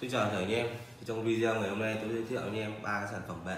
Xin chào thầy anh em. Trong video ngày hôm nay tôi giới thiệu anh em ba cái sản phẩm bệ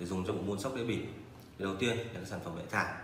để dùng cho bộ môn sóc đĩa bịp Đầu tiên là cái sản phẩm bệ thả.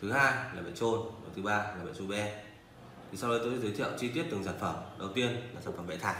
Thứ hai là bệ trôn và thứ ba là bệ su be. Thì sau đây tôi sẽ giới thiệu chi tiết từng sản phẩm. Đầu tiên là sản phẩm bệ thảm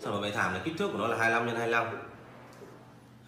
sản phẩm bệ thảm là kích thước của nó là 25 x 25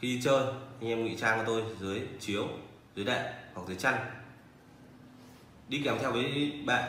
khi đi chơi, anh em ngụy trang cho tôi dưới chiếu, dưới đệm hoặc dưới chăn. Đi kèm theo với bệ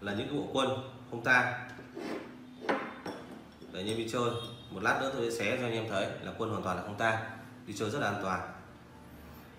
là những cái bộ quân, không tang để anh em đi chơi, một lát nữa tôi sẽ xé cho anh em thấy là quân hoàn toàn là không tang, đi chơi rất là an toàn.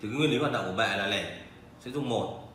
Thì cái nguyên lý hoạt động của bệ là lẻ, sẽ dùng một,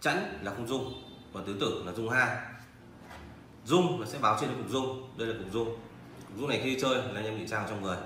chẵn là không dung và tứ tử là dung hai. Dung là sẽ báo trên cục dung đây là cục dung cục dung này khi chơi là anh em bị trang trong người.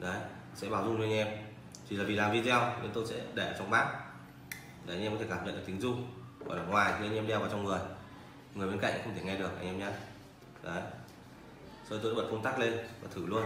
Đấy, sẽ báo dung cho anh em. Chỉ là vì làm video nên tôi sẽ để trong bát để anh em có thể cảm nhận được tính dung ở ngoài khi anh em đeo vào trong người. Người bên cạnh không thể nghe được, anh em nhé đấy rồi tôi bật công tắc lên và thử luôn.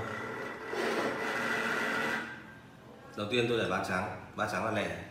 Đầu tiên tôi để ba trắng. Ba trắng là lẻ.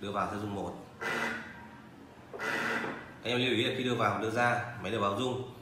Đưa vào theo dung một. Anh em lưu ý là khi đưa vào, đưa ra, máy đều báo dung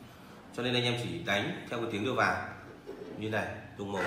cho nên anh em chỉ đánh theo cái tiếng đưa vào. Như này dung một.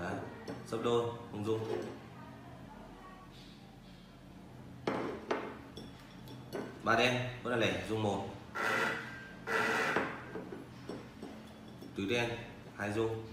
Đấy, sấp đôi, không dung ba đen, vẫn là lẻ dung một túi đen, hai dung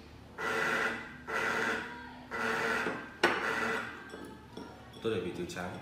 tôi để bị tứ trắng.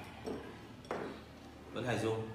Vẫn hai dung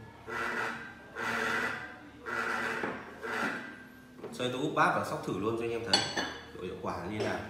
xoay tôi úp bát và sóc thử luôn cho anh em thấy. Độ hiệu quả như thế nào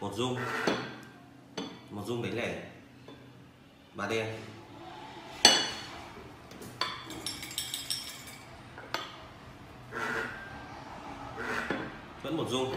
một dung một dung đánh lẻ. Ba đen. Rung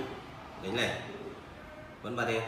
đánh lẻ vẫn ba đen.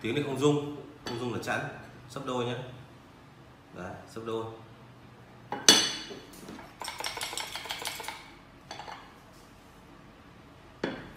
Tiếng này không rung. Không rung là chẵn. Sấp đôi nhé đấy, sấp đôi.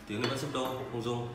Tiếng này vẫn sấp đôi, không rung.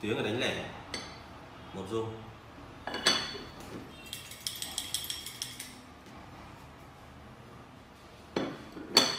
Tiếng là đánh lẻ. Một dung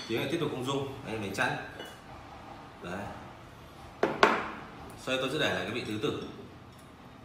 tiếng là tiếp tục không dung anh em đánh chắn đấy. Xoay tôi sẽ để lại cái vị thứ tự.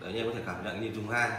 Để anh em có thể cảm nhận như rung hai.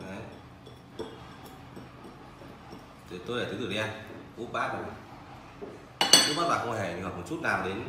Đấy. Thì tôi để thứ tự đen úp bát rồi úp bát vào không hề ảnh hưởng một chút nào đến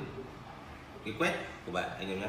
cái quét của bạn, anh em nhé.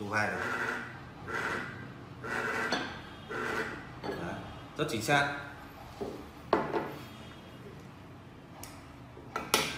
Dung hai rồi rất chính xác.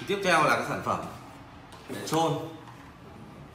Tiếp theo là cái sản phẩm để trôn.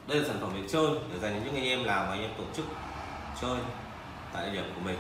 Đây là sản phẩm để chơi để dành cho những anh em nào mà anh em tổ chức chơi tại địa điểm của mình.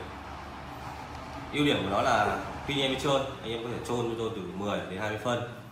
Ưu điểm của nó là khi anh em đi chơi anh em có thể trôn cho tôi từ 10 đến 20 phân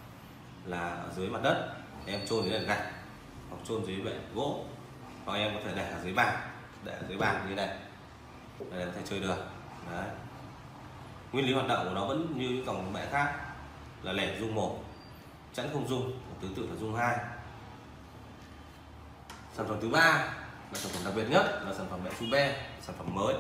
là ở dưới mặt đất, em trôn dưới nền gạch, hoặc trôn dưới bệ gỗ, hoặc em có thể để ở dưới bàn để ở dưới bàn như này, để có thể chơi được. Đấy. Nguyên lý hoạt động của nó vẫn như những dòng bệ khác, là lẻ dung một, chẵn không dung tương tự là dung hai. Sản phẩm thứ ba là sản phẩm đặc biệt nhất, là sản phẩm bệ su be, sản phẩm mới,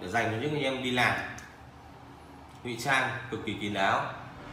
để dành cho những anh em đi làm, ngụy trang cực kỳ kín đáo,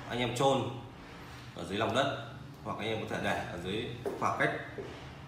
anh em chôn ở dưới lòng đất hoặc anh em có thể để ở dưới khoảng cách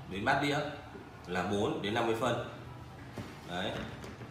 đến bát đĩa là 4 đến 50 phân. Đấy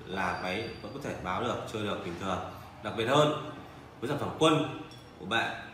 là máy vẫn có thể báo được chơi được bình thường. Đặc biệt hơn với sản phẩm quân của bạn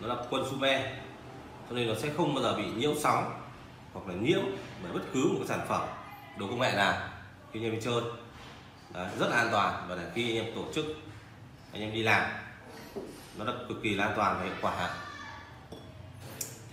nó là quân super. Cho nên nó sẽ không bao giờ bị nhiễu sóng hoặc là nhiễm bởi bất cứ một cái sản phẩm đồ công nghệ nào khi anh em đi chơi. Đấy, rất là an toàn và để khi anh em tổ chức anh em đi làm nó là cực kỳ là an toàn và hiệu quả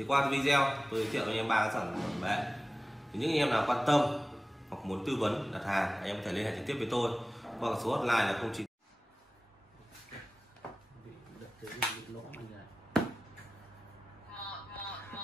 thì qua video, tôi giới thiệu anh em ba cái sản phẩm bệ thì những anh em nào quan tâm hoặc muốn tư vấn đặt hàng, anh em có thể liên hệ trực tiếp với tôi. Qua số hotline là 09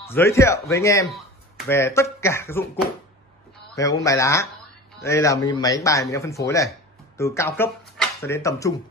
giới thiệu với anh em về tất cả các dụng cụ về ôn bài lá. Đây là mình máy bài mình đang phân phối này, từ cao cấp cho đến tầm trung.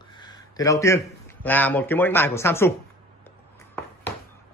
Thì đầu tiên là một cái mẫu đánh bài của Samsung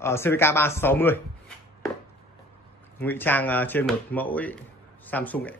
ở CVK 360 ngụy trang ờ, trên một mẫu Samsung ấy.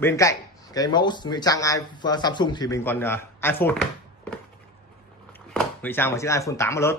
bên cạnh cái mẫu ngụy trang iPhone ờ, Samsung thì mình còn uh, iPhone. Ngụy trang vào chiếc iPhone 8 Plus.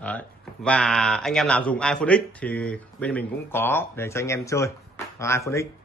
Đấy. và anh em nào dùng iPhone X thì bên mình cũng có để cho anh em chơi. iPhone X.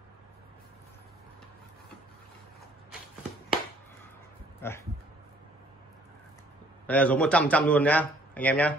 đây là giống 100 trăm luôn nhá, anh em nhá.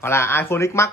Hoặc là iPhone X Max.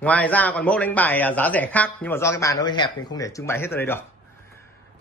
Ngoài ra còn mẫu đánh bài à, giá rẻ khác, nhưng mà do cái bàn nó hơi hẹp mình không thể trưng bày hết ở đây được.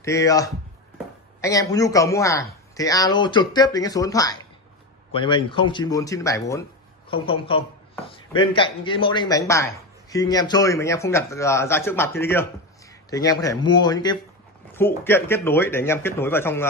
Thì ờ, anh em có nhu cầu mua hàng thì alo trực tiếp đến cái số điện thoại của nhà mình 094974 000 bên cạnh cái mẫu đánh bánh bài khi anh em chơi mà anh em không đặt à, ra trước mặt như thế kia thì anh em có thể mua những cái phụ kiện kết nối để anh em kết nối vào trong uh,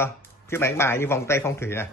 chiếc bánh bài như vòng tay phong thủy này.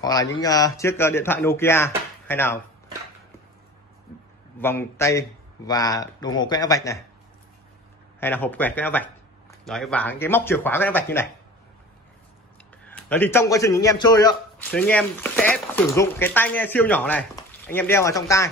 Hoặc là những à, chiếc điện thoại Nokia hay nào. Vòng tay và đồng hồ quét vạch này. Hay là hộp quẹt quét vạch. Đấy và những cái móc chìa khóa quét vạch như này. Đấy thì trong quá trình anh em chơi đó, thì anh em sẽ sử dụng cái tai nghe siêu nhỏ này. Anh em đeo vào trong tai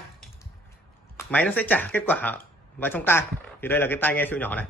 máy nó sẽ trả kết quả vào trong tai. Thì đây là cái tai nghe siêu nhỏ này.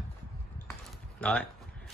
Đấy.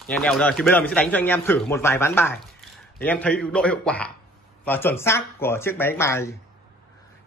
Nghe em đeo thì bây giờ mình sẽ đánh cho anh em thử một vài ván bài. Để anh em thấy độ hiệu quả và chuẩn xác của chiếc máy đánh bài.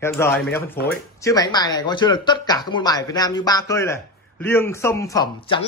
Hiện giờ thì mình đang phân phối. Chiếc máy đánh bài này có chưa được tất cả các môn bài ở Việt Nam như ba cây này. Liêng, sâm, phẩm, chắn.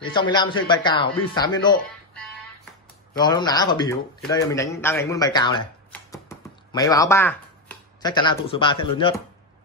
Thì trong miền Nam chơi bài cào, bi sám biên độ. Rồi nó đá và biểu thì đây là mình đánh, đang đánh môn bài cào này. Máy báo 3 chắc chắn là tụ số 3 sẽ lớn nhất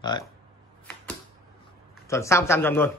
đấy. Chuẩn sao trăm trăm luôn.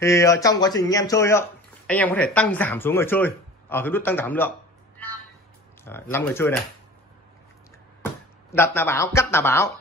Thì uh, trong quá trình anh em chơi á anh em có thể tăng giảm số người chơi. Ở cái nút tăng giảm lượng. Đấy, 5 người chơi này. Đặt là báo cắt là báo.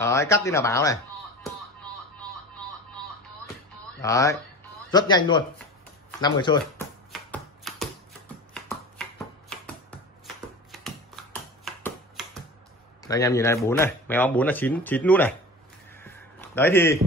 Đấy cắt đi là báo này. Đấy rất nhanh luôn. Năm người chơi. Đây anh em nhìn này bốn này máy báo bốn là chín chín nút này. Đấy thì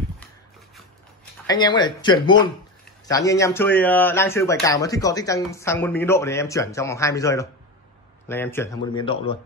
anh em có thể chuyển môn. Giả như anh em chơi uh, đang chơi bài cào mà thích có thích sang, sang môn biến độ thì em chuyển trong vòng 20 giây thôi. Là em chuyển sang môn biến độ luôn.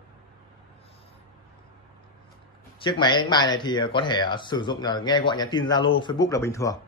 Chiếc máy đánh bài này thì ờ, có thể ờ, sử dụng là nghe gọi nhắn tin zalo facebook là bình thường.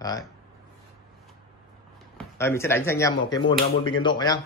Đấy. Đây mình sẽ đánh cho anh em một cái môn là môn biên độ nhá.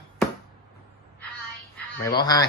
Máy báo hai.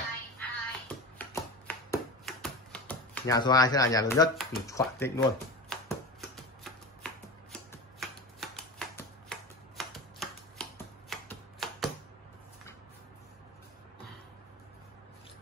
Nhà số 2 sẽ là nhà lớn nhất một khoản tịnh luôn.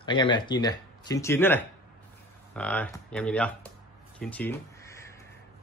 Anh em này nhìn này 99 nữa này. Đấy, anh em nhìn thấy không? 99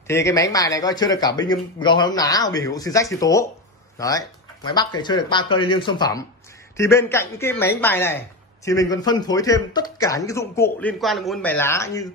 thì cái máy đánh bài này coi chưa được cả binh gầu hóng ná biểu xì rách xì tố. Đấy máy bắc thì chơi được ba cây liêng sản phẩm. Thì bên cạnh cái máy đánh bài này thì mình còn phân phối thêm tất cả những cái dụng cụ liên quan đến môn bài lá như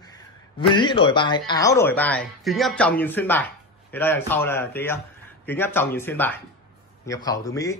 ví đổi bài, áo đổi bài, kính áp tròng nhìn xuyên bài. Thì đây, đằng sau là cái ờ, kính áp tròng nhìn xuyên bài, nhập khẩu từ mỹ.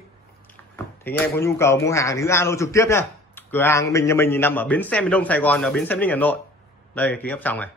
Thì anh em có nhu cầu mua hàng thì cứ alo trực tiếp nha. cửa hàng mình, nhà mình thì nằm ở bến xe miền đông sài gòn, ở bến xe miền hà nội. Đây, kính áp tròng này.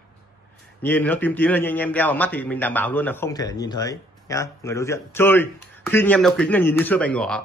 Nhìn nó tím tím lên như anh em đeo vào mắt thì mình đảm bảo luôn là không thể nhìn thấy, nhá, người đối diện. Chơi, khi anh em đeo kính là nhìn như chơi bài ngửa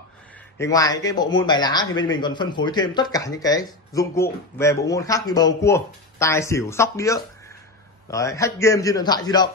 thì ngoài cái bộ môn bài lá thì bên mình còn phân phối thêm tất cả những cái dụng cụ về bộ môn khác như bầu cua tài xỉu sóc đĩa. Đấy hack game trên điện thoại di động.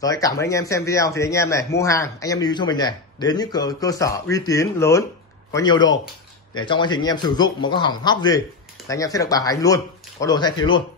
Rồi cảm ơn anh em xem video. Thì anh em này mua hàng anh em lưu cho mình này. Đến những cơ, cơ sở uy tín lớn có nhiều đồ để trong quá trình anh em sử dụng mà có hỏng hóc gì là anh em sẽ được bảo hành luôn. Có đồ thay thế luôn.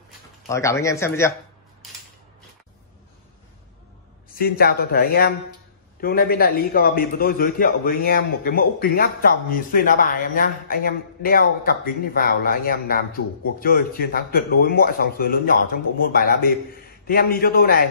Rồi cảm ơn anh em xem video. Xin chào toàn thể anh em. Thì hôm nay bên đại lý cờ bạc bịp của tôi giới thiệu với anh em một cái mẫu kính áp tròng nhìn xuyên đá bài em nhá. Anh em đeo cặp kính này vào là anh em làm chủ cuộc chơi, chiến thắng tuyệt đối mọi sòng sới lớn nhỏ trong bộ môn bài lá bịp. Thì em đi cho tôi này.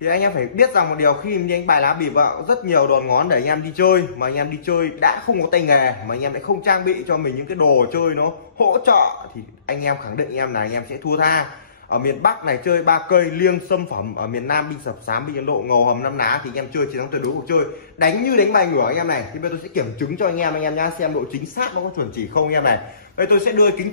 Thì anh em phải biết rằng một điều, khi đi đánh bài lá bịp vào rất nhiều đòn ngón để anh em đi chơi, mà anh em đi chơi đã không có tay nghề, mà anh em lại không trang bị cho mình những cái đồ chơi nó hỗ trợ, thì anh em khẳng định anh em là anh em sẽ thua tha ở miền Bắc này chơi ba cây liêng sâm phẩm. Ở miền Nam binh sập sám binh Ấn Độ ngầu hầm năm ná thì anh em chơi chiến thắng tuyệt đối cuộc chơi. Đánh như đánh bài ngửa anh em này thì bây giờ tôi sẽ kiểm chứng cho anh em anh em nhá xem độ chính xác nó có chuẩn chỉ không anh em này. Đây tôi sẽ đưa kính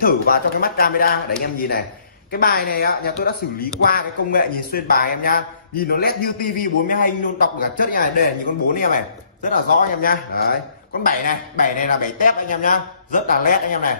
thử vào cho cái mắt camera để anh em nhìn này. Cái bài này á, nhà tôi đã xử lý qua cái công nghệ nhìn xuyên bài em nhá. Nhìn nó led như tivi 42 mươi luôn đọc cả chất này đây là những con bốn anh em này. Rất là rõ anh em nhá. Đấy con bảy này bảy này là bảy tép anh em nhá. Rất là led anh em này.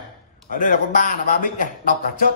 Ở đây là con ba là ba bích này đọc cả chất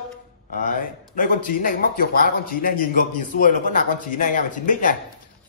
đấy. Đây con chín này móc chìa khóa là con chín này nhìn ngược nhìn xuôi nó vẫn là con chín này anh em là chín bích này.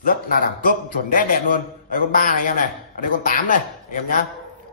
Rất là đẳng cấp chuẩn đét đẹp luôn. Đây con ba này anh em này. Ở đây con tám này anh em nhá.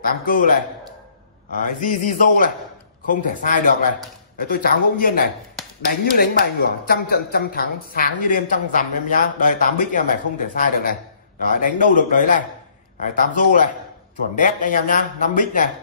Tám cơ này. Đấy, di di dô này. Không thể sai được này. Đấy tôi cháo ngẫu nhiên này. Đánh như đánh bài ngửa trăm trận trăm thắng sáng như đêm trong rằm em nhá. Đây tám bích em này không thể sai được này. Đấy đánh đâu được đấy này. Đấy, tám rô này. Chuẩn đét anh em nhá. Năm bích này.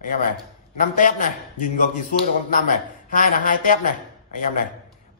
Anh em này. Năm tép này. Nhìn ngược nhìn xuôi là con năm này hai là hai tép này. Anh em này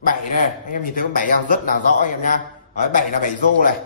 bảy này. Anh em nhìn thấy con bảy không rất là rõ anh em nhá đấy bảy là bảy rô này.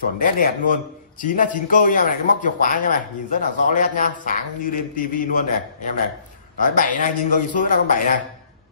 Chuẩn đét đẹp luôn. Chín là chín cơ nha này cái móc chìa khóa nha này. Nhìn rất là rõ nét nhá sáng như đêm tivi luôn này anh em này. Đấy bảy này nhìn ngược xuống là con bảy này.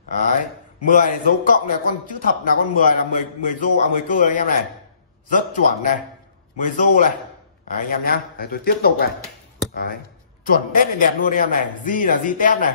Đấy 10 này, dấu cộng này con chữ thập là con 10 là 10 10 rô à 10 cơ này, anh em này. Rất chuẩn này. 10 rô này. Đấy, anh em nhá. Đấy, tôi tiếp tục này. Đấy chuẩn tép này đẹp luôn anh em này. Di là di tép này.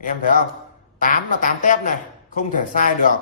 Anh em thấy không? 8 là 8 tép này không thể sai được.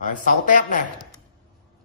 Đấy, 6 tép này.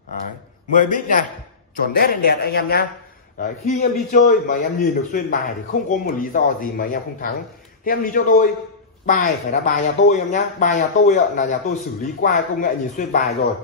Đấy, 10 bit này. Chuẩn đét lên đẹp anh em nhá. Đấy, khi em đi chơi mà em nhìn được xuyên bài thì không có một lý do gì mà anh em không thắng. Thế em lý cho tôi bài phải là bài nhà tôi em nhá. Bài nhà tôi là nhà tôi xử lý qua công nghệ nhìn xuyên bài rồi.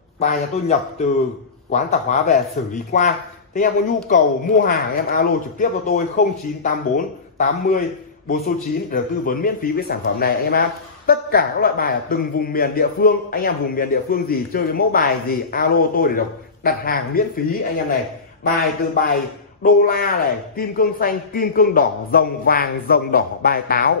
Bài nhà tôi nhập từ quán tạp hóa về xử lý qua. Thế em có nhu cầu mua hàng em alo trực tiếp cho tôi 0984 80 4 số 9 để tư vấn miễn phí với sản phẩm này em ạ tất cả các loại bài ở từng vùng miền địa phương. Anh em vùng miền địa phương gì, chơi cái mẫu bài gì, alo tôi để được đặt hàng miễn phí anh em này. Bài từ bài đô la này, kim cương xanh, kim cương đỏ, rồng vàng, rồng đỏ, bài táo,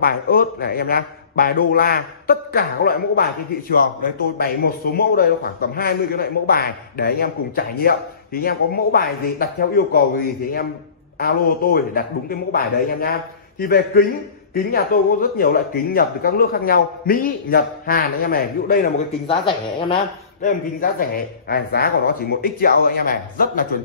bài ớt này em nhá. Bài đô la, tất cả các loại mẫu bài trên thị trường. Đấy, tôi bày một số mẫu đây, khoảng tầm 20 cái loại mẫu bài để anh em cùng trải nghiệm. Thì anh em có mẫu bài gì, đặt theo yêu cầu gì thì anh em alo tôi để đặt đúng cái mẫu bài đấy anh em nhá. Thì về kính kính nhà tôi có rất nhiều loại kính nhập từ các nước khác nhau. Mỹ nhật hàn anh em này. Ví dụ đây là một cái kính giá rẻ anh em nhé đây là một kính giá rẻ. À, giá của nó chỉ một x triệu thôi anh em này. Rất là chuẩn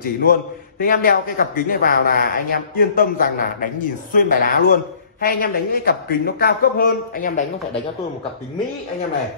chỉ luôn. Thì anh em đeo cái cặp kính này vào là anh em yên tâm rằng là đánh nhìn xuyên bài đá luôn. Hay anh em đánh cái cặp kính nó cao cấp hơn anh em đánh có thể đánh cho tôi một cặp kính mỹ anh em này.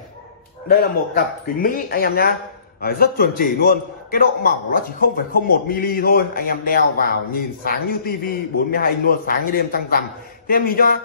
Đây là một cặp kính mỹ anh em nhá. Đấy, rất chuẩn chỉ luôn. Cái độ mỏng nó chỉ 0,01 mm thôi. Anh em đeo vào nhìn sáng như tivi 42 inch luôn sáng như đêm trăng rằm. Thế em nhìn cho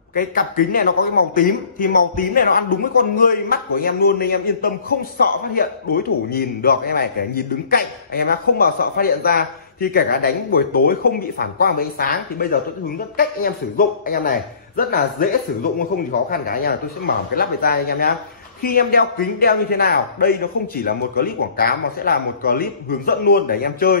cái cặp kính này nó có cái màu tím thì màu tím này nó ăn đúng với con ngươi mắt của anh em luôn nên anh em yên tâm không sợ phát hiện đối thủ nhìn được anh em này kể nhìn đứng cạnh anh em không bao sợ phát hiện ra thì kể cả đánh buổi tối không bị phản quang với ánh sáng thì bây giờ tôi sẽ hướng dẫn cách anh em sử dụng anh em này rất là dễ sử dụng không gì khó khăn cả anh em tôi sẽ mở cái lắp về tay anh em nhé khi em đeo kính đeo như thế nào đây nó không chỉ là một clip quảng cáo mà sẽ là một clip hướng dẫn luôn để anh em chơi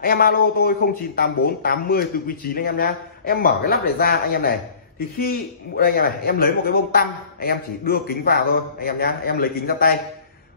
anh em alo tôi 0984 80 từ quý 9 anh em nhé em mở cái lắp này ra anh em này thì khi đây anh em này em lấy một cái bông tăm anh em chỉ đưa kính vào thôi anh em nhá em lấy kính ra tay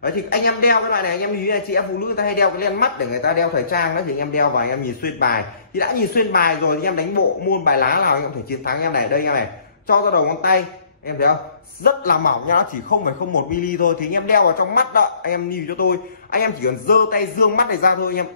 đấy thì anh em đeo cái loại này anh em như này chị em phụ nữ người ta hay đeo cái len mắt để người ta đeo thời trang đó thì anh em đeo vào anh em nhìn xuyên bài thì đã nhìn xuyên bài rồi thì anh em đánh bộ môn bài lá nào anh em thể chiến thắng em này đây anh em này cho ra đầu ngón tay em thấy không rất là mỏng nhá chỉ 0,01 mm thôi thì anh em đeo vào trong mắt đó anh em nhìn cho tôi anh em chỉ cần giơ tay dương mắt này ra thôi anh em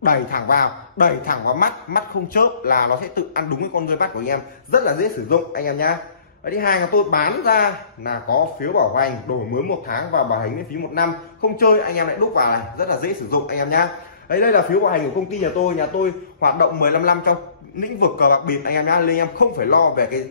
đẩy thẳng vào đẩy thẳng vào mắt mắt không chớp là nó sẽ tự ăn đúng cái con rơi mắt của anh em. Rất là dễ sử dụng, anh em nhá. Ở thứ hai là tôi bán ra là có phiếu bảo hành đổi mới một tháng và bảo hành miễn phí một năm. Không chơi, anh em lại đúc vào này. Rất là dễ sử dụng, anh em nhá. Đấy, đây là phiếu bảo hành của công ty nhà tôi. Nhà tôi hoạt động 15 năm trong lĩnh vực cờ bạc bịp, anh em nhá. Nên anh em không phải lo về cái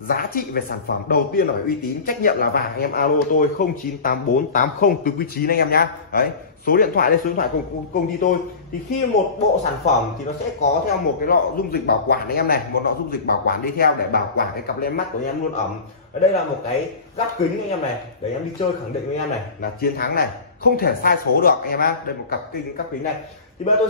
giá trị về sản phẩm. Đầu tiên là phải uy tín, trách nhiệm là vàng. Anh em alo tôi 098480 từ quý 9 anh em nhá. Đấy số điện thoại đây, số điện thoại của công ty tôi. Thì khi một bộ sản phẩm thì nó sẽ có theo một cái lọ dung dịch bảo quản anh em này. Một lọ dung dịch bảo quản đi theo để bảo quản cái cặp len mắt của anh em luôn ẩm. Ở đây là một cái giáp kính anh em này. Để em đi chơi khẳng định với anh em này là chiến thắng này. Không thể sai số được anh em ạ. Đây một cặp kính cặp kính này. Thì bây giờ tôi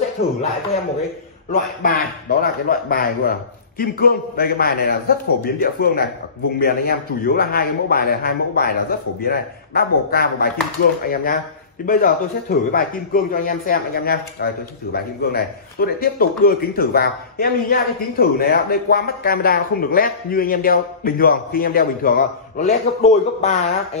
sẽ thử lại cho em một cái loại bài. Đó là cái loại bài của kim cương. Đây, cái bài này là rất phổ biến địa phương này. Vùng miền anh em, chủ yếu là hai cái mẫu bài này, hai mẫu bài là rất phổ biến này. Double ca và bài kim cương, anh em nhá thì bây giờ tôi sẽ thử cái bài kim cương cho anh em xem anh em nha đây tôi sẽ thử bài kim cương này tôi lại tiếp tục đưa kính thử vào em nhìn nhá cái kính thử này đây qua mắt camera nó không được led như anh em đeo bình thường khi anh em đeo bình thường nó led gấp đôi gấp ba anh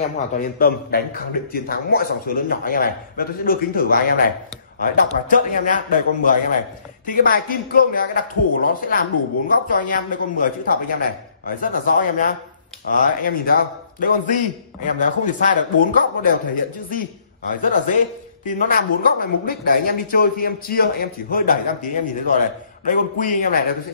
em hoàn toàn yên tâm đánh khẳng định chiến thắng mọi sòng số lớn nhỏ anh em này bây giờ tôi sẽ đưa kính thử vào anh em này Đấy, đọc là trận anh em nhá đây con 10 anh em này thì cái bài kim cương này cái đặc thù của nó sẽ làm đủ bốn góc cho anh em đây con 10 chữ thập anh em này Đấy, rất là rõ anh em nhá Đấy, anh em nhìn thấy không đây con di anh em thấy không thể sai được bốn góc nó đều thể hiện chữ di Đấy, rất là dễ thì nó làm bốn góc này mục đích để anh em đi chơi khi em chia em chỉ hơi đẩy ra một tí em nhìn thấy rồi này đây con quy anh em này là tôi sẽ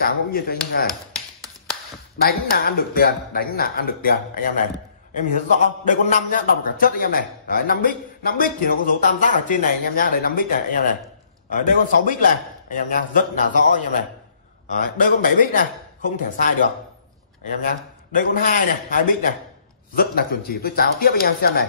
trả ngẫu nhiên cho anh em này đánh là ăn được tiền đánh là ăn được tiền anh em này em nhìn rất rõ đây con năm nhá đọc cả chất anh em này đấy năm bích năm bích thì nó có dấu tam giác ở trên này anh em nhá đây năm bích này anh em này đấy, đây con sáu bích này anh em nhá rất là rõ anh em này đấy, đây con bảy bích này không thể sai được anh em nhá đây con hai này hai bích này rất là chuẩn chỉ tôi cháo tiếp anh em xem này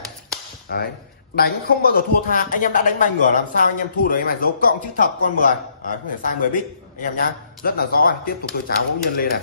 đấy đánh không bao giờ thua tha. Anh em đã đánh bài ngửa làm sao anh em thu được anh em dấu cộng chữ thập con 10 đấy, không thể sai 10 bích anh em nhá rất là rõ này. tiếp tục tôi cháo ngẫu nhiên lên này.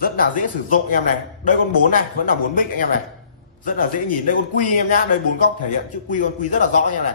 Rất là dễ sử dụng anh em này. Đây con bốn này vẫn là bốn bích anh em này. Rất là dễ nhìn. Đây con quy em nhá đây bốn góc thể hiện chữ quy con quy rất là rõ anh em này.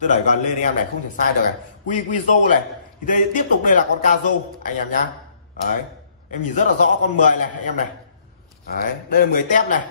Tôi đẩy gần lên anh em này không thể sai được này. Quy quy rô này. Thì đây tiếp tục đây là con ca rô anh em nhá. Đấy em nhìn rất là rõ con 10 này anh em này. Đấy đây là 10 tép này.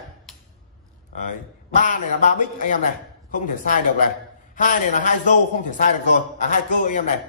Đấy ba này là ba bích anh em này không thể sai được này. Hai này là hai dâu không thể sai được rồi. À hai cơ anh em này.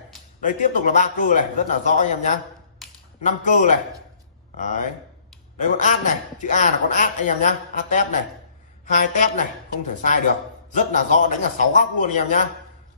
Đây tiếp tục là ba cơ này. Rất là rõ anh em nhá. Năm cơ này. Đấy. Đây con át này. Chữ a là con át anh em nhá. Át tép này. Hai tép này. Không thể sai được. Rất là rõ đánh là sáu góc luôn anh em nhá.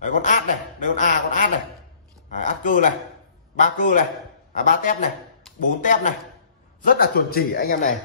Đấy con át này. Đây con a con át này. Đấy, át cơ này. Ba cơ này. À, ba tép này. Bốn tép này. Rất là chuẩn chỉ anh em này.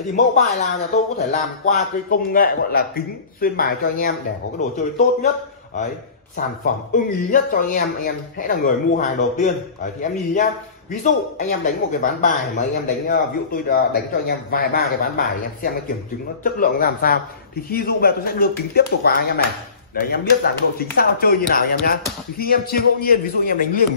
Đấy thì mẫu bài nào nhà tôi có thể làm qua cái công nghệ gọi là kính xuyên bài cho anh em để có cái đồ chơi tốt nhất. Đấy, sản phẩm ưng ý nhất cho anh em. Anh em hãy là người mua hàng đầu tiên. Đấy, thì em nhìn nhá. Ví dụ anh em đánh một cái ván bài mà anh em đánh ờ, ví dụ tôi ờ, đánh cho anh em vài ba cái ván bài, anh em xem cái kiểm chứng nó chất lượng nó làm sao. Thì khi dụ về tôi sẽ đưa kính tiếp tục vào anh em này để anh em biết rằng độ chính xác chơi như nào anh em nhá. Thì khi anh em chia ngẫu nhiên ví dụ anh em đánh liêng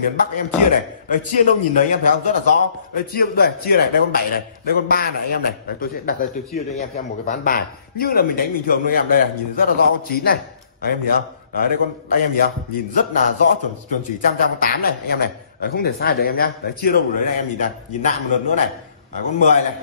miền bắc anh em chia này. Đấy, chia đâu nhìn thấy anh em thấy không? Rất là rõ. Đấy, chia đây chia này đây con bảy này đây con ba này anh em này. Đấy, tôi sẽ đặt đây tôi chia cho anh em xem một cái ván bài. Như là mình đánh bình thường thôi anh em. Đây này nhìn rất là rõ con chín này. Anh em hiểu không? Đấy đây con anh em hiểu không? Nhìn rất là rõ chuẩn chuẩn chỉ trăm trăm con tám này anh em này. Đấy, không thể sai được anh em nhá. Đấy chia đâu được đấy này em nhìn này nhìn lại một lần nữa này. Đấy, con 10 này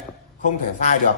không thể sai được.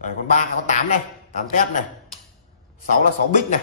Đấy, con ba con tám này tám tép này. Sáu là sáu bích này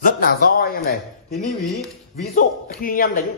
rất là rõ anh em này. Thì lưu ý ví dụ khi anh em đánh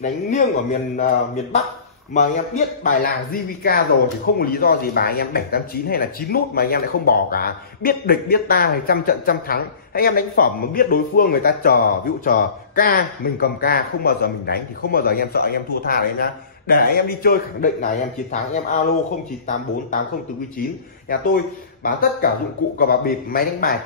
đánh liêng ở miền uh, miền bắc mà anh em biết bài làng JVK rồi thì không có lý do gì bài anh em tám 89 hay là chín nút mà anh em lại không bỏ cả. Biết địch biết ta hay trăm trận trăm thắng. Anh em đánh phẩm mà biết đối phương người ta chờ ví dụ chờ ca mình cầm ca không bao giờ mình đánh thì không bao giờ anh em sợ anh em thua tha đấy nhá để anh em đi chơi khẳng định là anh em chiến thắng. Em alo 0984 8049 nhà tôi bán tất cả dụng cụ cờ bạc bịp, máy đánh bài,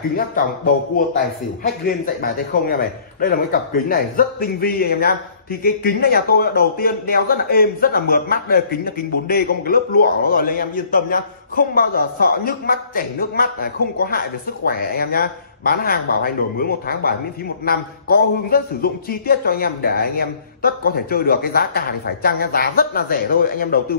kính áp tròng, bầu cua, tài xỉu, hack game, dạy bài tay không em này đây là một cái cặp kính này, rất tinh vi anh em nhá. Thì cái kính này nhà tôi đầu tiên đeo rất là êm, rất là mượt mắt. Đây là kính là kính 4D có một cái lớp lụa nó rồi, nên em yên tâm nhá. Không bao giờ sợ nhức mắt, chảy nước mắt này không có hại về sức khỏe anh em nhá bán hàng bảo hành đổi mới một tháng bảo miễn phí một năm, có hướng dẫn sử dụng chi tiết cho anh em để anh em tất có thể chơi được. Cái giá cả thì phải chăng nhá, giá rất là rẻ thôi. Anh em đầu tư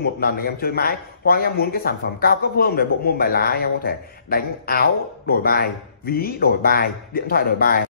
một lần, anh em chơi mãi. Hoặc anh em muốn cái sản phẩm cao cấp hơn để bộ môn bài lá, anh em có thể đánh áo đổi bài, ví đổi bài, điện thoại đổi bài.